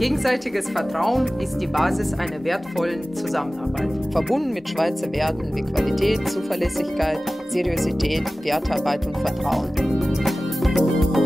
Gegenseitiges Vertrauen ist die Basis einer wertvollen Zusammenarbeit. Verbunden mit Schweizer Werten wie Qualität, Zuverlässigkeit, Seriosität, Wertarbeit und Vertrauen.